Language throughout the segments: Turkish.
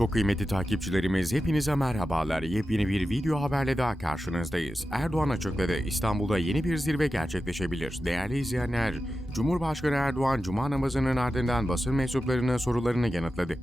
Çok kıymetli takipçilerimiz hepinize merhabalar. Yepyeni bir video haberle daha karşınızdayız. Erdoğan açıkladı İstanbul'da yeni bir zirve gerçekleşebilir. Değerli izleyenler, Cumhurbaşkanı Erdoğan cuma namazının ardından basın mensuplarının sorularını yanıtladı.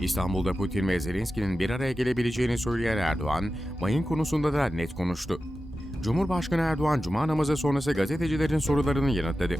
İstanbul'da Putin ve Zelenski'nin bir araya gelebileceğini söyleyen Erdoğan, mayın konusunda da net konuştu. Cumhurbaşkanı Erdoğan cuma namazı sonrası gazetecilerin sorularını yanıtladı.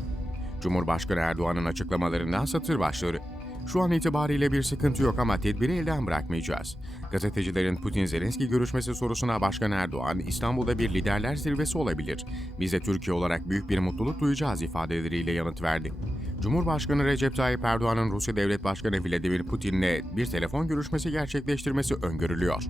Cumhurbaşkanı Erdoğan'ın açıklamalarından satır başları. Şu an itibariyle bir sıkıntı yok ama tedbiri elden bırakmayacağız. Gazetecilerin Putin-Zelenski görüşmesi sorusuna Başkan Erdoğan, İstanbul'da bir liderler zirvesi olabilir. Biz de Türkiye olarak büyük bir mutluluk duyacağız ifadeleriyle yanıt verdi. Cumhurbaşkanı Recep Tayyip Erdoğan'ın Rusya Devlet Başkanı Vladimir Putin'le bir telefon görüşmesi gerçekleştirmesi öngörülüyor.